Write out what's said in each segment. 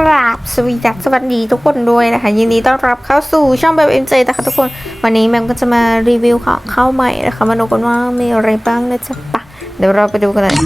ครับสวีดัสสวัสดีทุกคนด้วยนะคะ ยินดีต้อนรับเข้าสู่ช่องแบบเอ็มเจนะคะทุกคน วันนี้แมมก็จะมารีวิวของเข้าใหม่นะคะ มาดูกันว่ามีอะไรบ้างนะจ๊ะปะเดี๋ยวเราไปดูกันเลย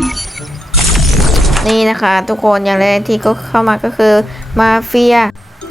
นี่นะคะ ทุกคนอย่างแรกที่ก็เข้ามาก็คือมาเฟีย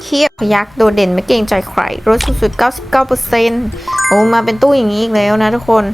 เคียบพยักโดดเด่นไม่เกรงใจใครลดสุดๆ99%โอ้มาเป็นตู้อย่างนี้อีกแล้วนะทุกคน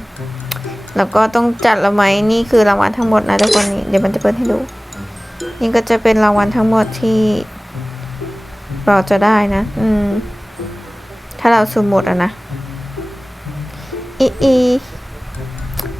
แล้วก็ต้องจัดละไหมนี่คือรางวัลทั้งหมดนะทุกคนนี่เดี๋ยวมันจะเปิดให้ดูนี่ก็จะเป็นรางวัลทั้งหมดที่ เราจะได้นะ อืม ถ้าเราสุ่มหมดอะนะ อีอี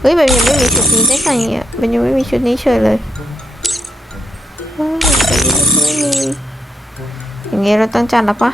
เฮ้ยมันยังไม่มีชุดนี้ได้ไงอะมันยังไม่มีชุดนี้เฉยเลยว้าวไม่มีอย่างงี้เราต้องจัดแล้วปะ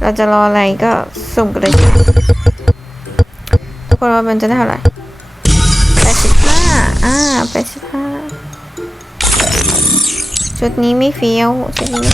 เราจะรออะไรก็สุ่มกันเลยทุกคนว่ามันจะได้เท่าไหร่แปดสิบห้าอ่าแปดสิบห้าชุดนี้ไม่เฟี้ยวชุดนี้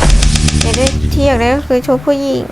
อยากได้ที่อยากได้ก็คือชุดผู้หญิง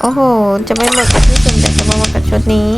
โอ้โห จะไม่หมดกับที่สุ่มแต่จะมาหมดกับชุดนี้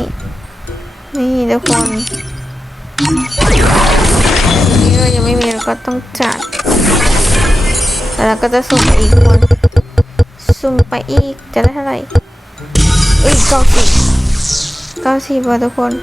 นี่ทุกคนนี่เรายังไม่มีเราก็ต้องจัด แล้วก็จะสุ่มไปอีกคน สุ่มไปอีกจะได้เท่าไหร่เอ้ยเก้าสิบเก้าสิบว่ะทุกคน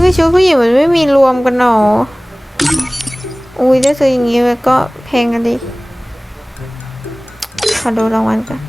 เฮ้ยชุดผู้หญิงมันไม่มีรวมกันหนออุ้ยได้ซื้ออย่างงี้ไว้ก็แพงกันดิ ขอดูรางวัลกัน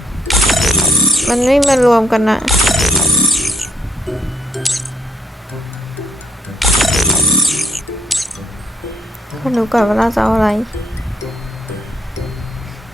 มันไม่มารวมกันนะขอดูก่อนว่าเราจะเอาอะไร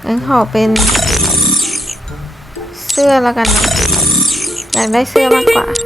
งั้นขอเป็นเสื้อแล้วกันนะอยากได้เสื้อมากกว่า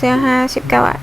เสื้อห้าสิบเก้าบาท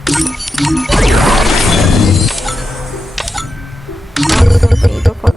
สีทุกคน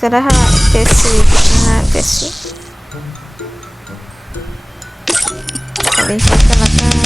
จะได้เท่าไหร่เจ็ดสิบห้าเจ็ดสิบขอเป็นชุดกันละกัน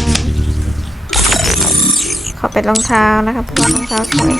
ขอเป็นรองเท้านะคะเพราะว่ารองเท้าสวย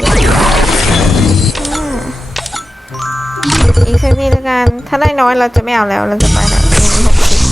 อีกสักนิดละกัน ถ้าได้น้อยเราจะไม่เอาแล้ว เราจะไปแล้วมีหกสิบ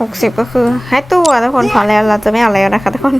หกสิบก็คือหายตัวทุกคนพอแล้วเราจะไม่เอาแล้วนะคะทุกคน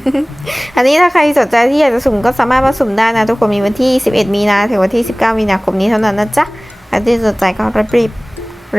อันนี้ถ้าใครสนใจที่อยากจะสุ่มก็สามารถมาสุ่มได้นะ ทุกคนมีวันที่11มีนาถึงวันที่19มีนาคมนี้เท่านั้นนะจ๊ะใครที่สนใจก็รีบรีบ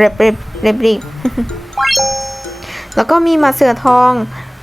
รีบรีบรีบรีบแล้วก็มีมาเสือทอง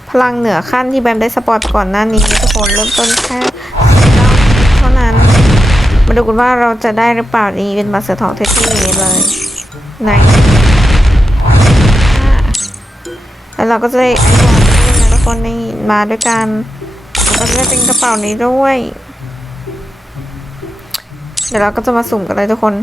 พลังเหนือขั้นที่แบมได้สปอยไปก่อนหน้านี้ทุกคนเริ่มต้นแค่เท่านั้น มาดูกันว่าเราจะได้หรือเปล่านี่เป็นมาเสือทองเท่ๆเลยไหน เราก็จะได้ไอวอนด้วยนะทุกคนนี่มาด้วยกันแล้วก็จะได้เป็นกระเป๋านี้ด้วย เดี๋ยวเราก็จะมาสุ่มกันเลยทุกคน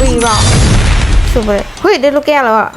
วีบอกสุ่มไปเลยเฮ้ยได้ลูกแก้วแล้วอะ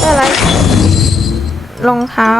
ได้อะไรรองเท้า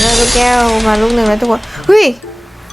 แล้ลูกแก้วมาลูกหนึ่งแล้วทุกคนเฮ้ย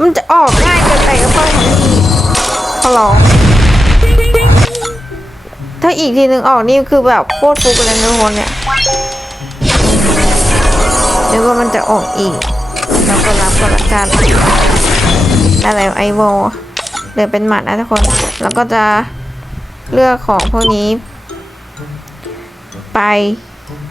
มันจะออกง่ายเกินไปก็ต้องนี่ ร้อง ถ้าอีกทีหนึ่งออกนี่คือแบบโคตรฟุกเลยนะทุกคนเนี่ยเดี๋ยวว่ามันจะออกอีกเราก็รับก็ละกันได้แล้วไอโวเหลือเป็นหมัดนะทุกคน แล้วก็จะเลือกของพวกนี้ ไป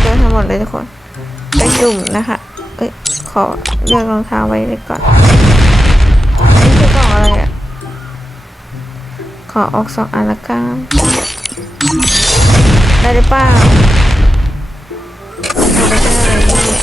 เลือกทั้งหมดเลยทุกคน ไปจุ่มนะคะ เอ้ย ขอเลือกรองเท้าไว้เลยก่อนคือกล่องอะไรอะ ขอออกสองอันละกันได้หรือเปล่าเอาไปได้อะไรเนี่ย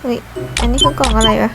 เฮ้ย อันนี้คือกล่องอะไรวะ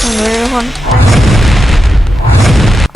ของนี้เลยทุกคน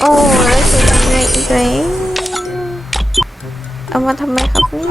โอ้แล้วซื้อทำไงอีกแล้วเอามาทำไมครับนี่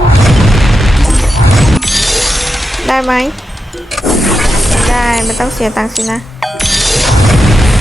ได้ไหมไม่ได้ไม่ต้องเสียตังค์สินะ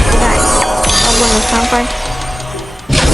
ไม่ได้เอาบนหนึ่งครั้งไป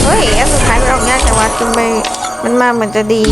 เฮ้ยอันสุดท้ายมันออกยากแต่ว่าจนไปมันมาเหมือนจะดี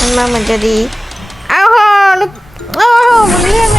มันมาเหมือนจะดีเอาเหอะลูกโอ้โหมันเลื่อนไป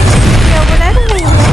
เดียวไปได้ทั้งหนึ่งวะ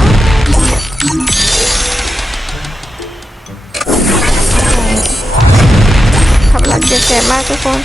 ขับรถเจ็บแสบมากทุกคน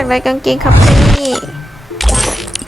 ากได้กางเกงครับพี่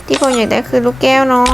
ที่ผมอยากได้คือลูกแก้วเนาะ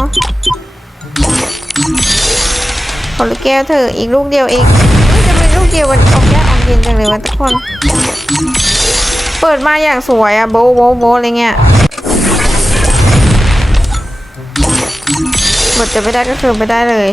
ขอลูกแก้วเถอะอีกลูกเดียวเองจะเป็นลูกเดียวมันออกยากออกเย็นจังเลยวันทุกคน เปิดมาอย่างสวยอะโบโบโบอะไรเงี้ยบทจะไม่ได้ก็คือไม่ได้เลย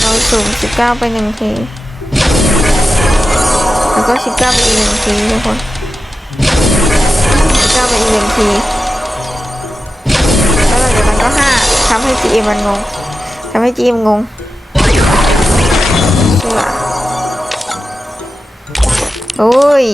เราสูง19 ไปหนึ่งที แล้วก็19ไปอีกหนึ่งทีทุกคน19ไปอีกหนึ่งทีแล้วหลังจากนั้นก็ห้าทำให้ GM มันงงทำให้ GM งงเชื่อโอ้ย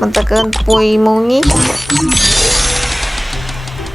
มันจะเกินปุยมงนี้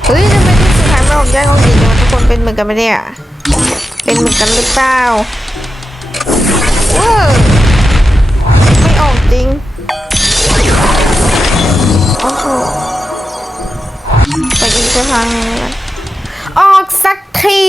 เฮ้ยทำไมที่สุดท้ายไมันออกยากออกดีจังทุกคนเป็นเหมือนกันไหมเนี่ยเป็นเหมือนกันหรือเปล่าเว้อไม่ ออกจริง โอ้โหไปอีกสักครั้งนึงออกสักที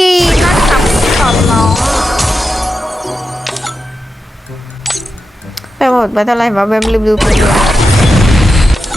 นะครับขอร้องไปหมดไปเท่าไหร่วะแบบลืมดูไปเลย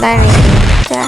ได้เลยจ้ะ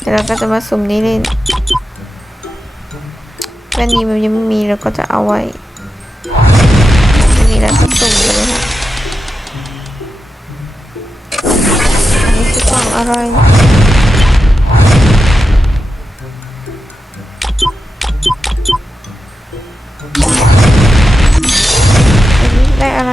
เดี๋ยวเราก็จะมาสุ่มนี้เล่นแว่นนี้มันยังไม่มีเราก็จะเอาไว้ไม่มีแล้วก็สุ่มไปเลยค่ะ อะไร ได้อะไร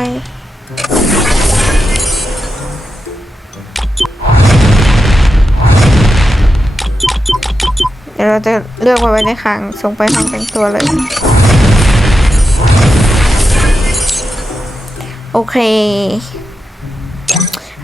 เดี๋ยวเราจะเลือกไว้ในคลังส่งไปห้องแต่งตัวเลย โอเค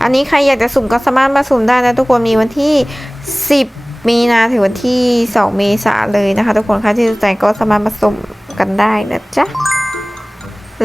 อันนี้ใครอยากจะสุ่มก็สามารถมาสุ่มได้นะทุกคนมีวันที่ 10 มีนาถึงวันที่ 2 เมษาเลยนะคะ ทุกคนคะที่สนใจก็สามารถมาสุ่มกันได้นะจ๊ะ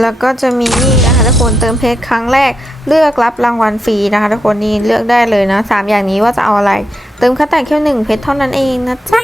แล้วก็จะมีนี่นะคะทุกคนเติมเพชรครั้งแรกเลือกรับรางวัลฟรีนะคะทุกคนนี่เลือกได้เลยนะสามอย่างนี้ว่าจะเอาอะไร เติมค่แต่งแค่หนึ่งเพชรเท่านั้นเองนะจ๊ะ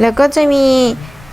แล้วก็จะมี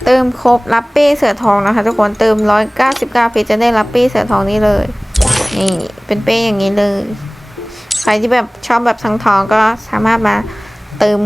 เติมครบรับเป้เสือทองนะคะ ทุกคนเติม 199เพชรจะได้รับเป้เสือทองนี้เลย นี่เป็นเป้อย่างนี้เลย ใครที่แบบชอบแบบทั้งทองก็สามารถมาเติม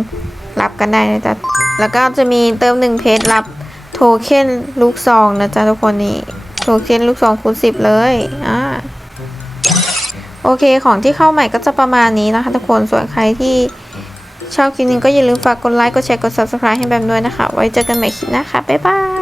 รับกันได้นะจ๊ะ แล้วก็จะมีเติมหนึ่งเพชรรับโทเค็นลูกซองนะจ๊ะทุกคนนี่โทเค็นลูกซองคูณสิบเลยอ่าโอเคของที่เข้าใหม่ก็จะประมาณนี้นะคะทุกคนส่วนใครที่ชอบคลิปนี้ก็อย่าลืมฝากกดไลค์กดแชร์กด subscribe ให้แบมด้วยนะคะ ไว้เจอกันใหม่คลิปหน้าค่ะบ๊ายบาย